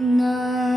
na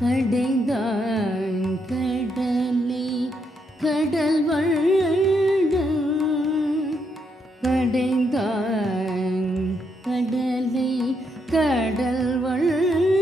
கடைதான் கடலை கடல் வள்ளம் கடைந்தான் கடலை கடல் வள்ளல்.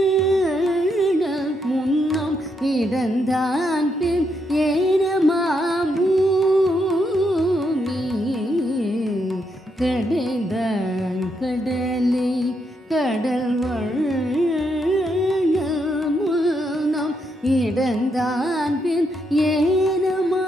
முன்னம் இறந்தான் பின் ஏனமாபூமி கடைந்தான் கடலை கடல் பிறந்தான் பின் ஏனமா?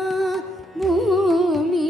பூமி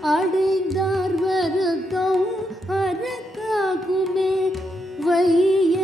அடைந்தார் வருத்தம் அறக்காகுமே. வைய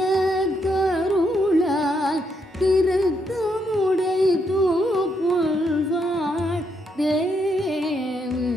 கருளால் திருத்தமுடை தூப்புள்வாள் தேவு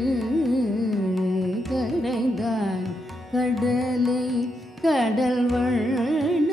கடைந்தான் கடலை கடல் வள்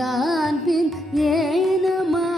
இடந்தான் பின் ஏனமா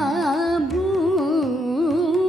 பூமி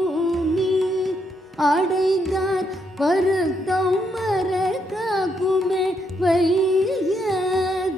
அடைந்தார் வருத்தம் மறக்காக்குமே வைய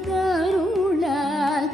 கருளால்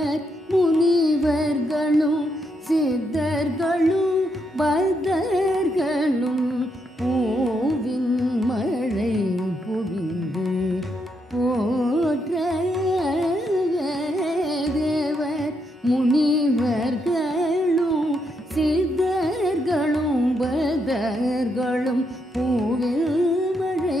மலர்களும் பூவில் மழை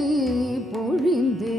பொழிந்து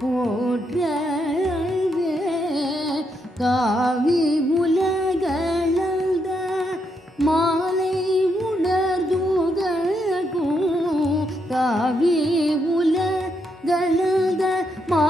போற்ற காவி உலகளந்த மாலை உணர்ந்துகளுக்கும் காவி உலகளந்த மா